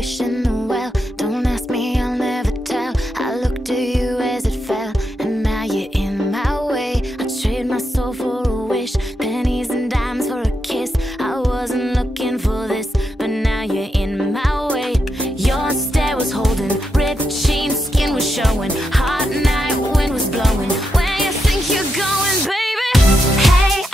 wishing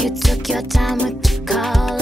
You took your time with the call.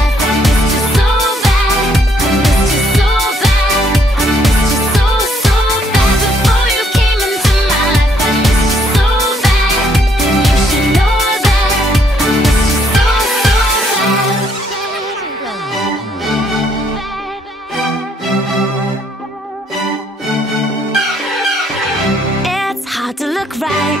right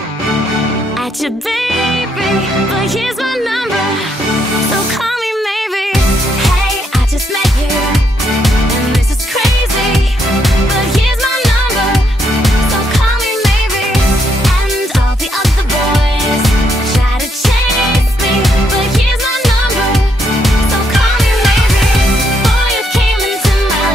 at your baby, but here's my